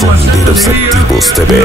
Sonideros Activos TV.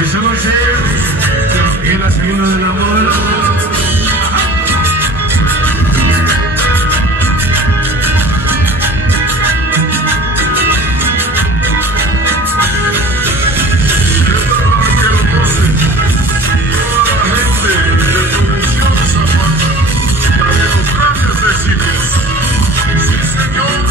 Esa noche, en la segunda del amor.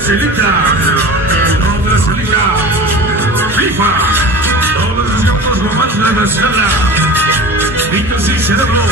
Celita, doble Celita, FIFA, todos doble Campos, Mamantla, Nacional, Vito Sin Cerebro,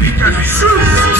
Pica Jesús.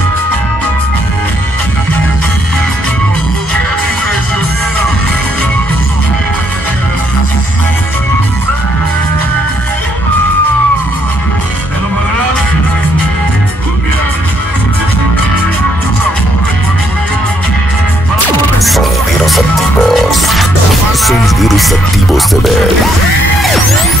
Activos. De